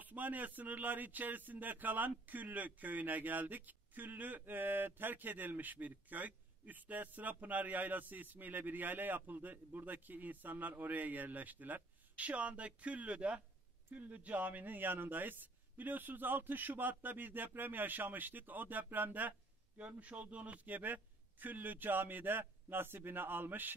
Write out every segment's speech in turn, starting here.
Osmaniye sınırları içerisinde kalan Küllü köyüne geldik. Küllü e, terk edilmiş bir köy. Üste Sırapınar Yaylası ismiyle bir yayla yapıldı. Buradaki insanlar oraya yerleştiler. Şu anda Küllü'de Küllü Camii'nin yanındayız. Biliyorsunuz 6 Şubat'ta bir deprem yaşamıştık. O depremde görmüş olduğunuz gibi Küllü Camii'de nasibini almış.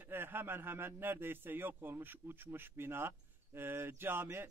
E, hemen hemen neredeyse yok olmuş, uçmuş bina. E, cami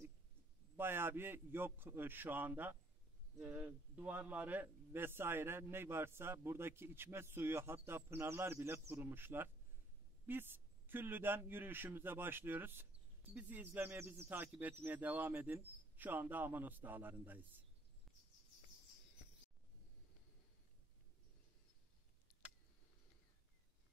bayağı bir yok e, şu anda. E, duvarları vesaire ne varsa buradaki içme suyu hatta pınarlar bile kurumuşlar. Biz Küllü'den yürüyüşümüze başlıyoruz. Bizi izlemeye, bizi takip etmeye devam edin. Şu anda Amanos Dağları'ndayız.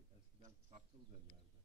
Eskiden kakıl derlerdi.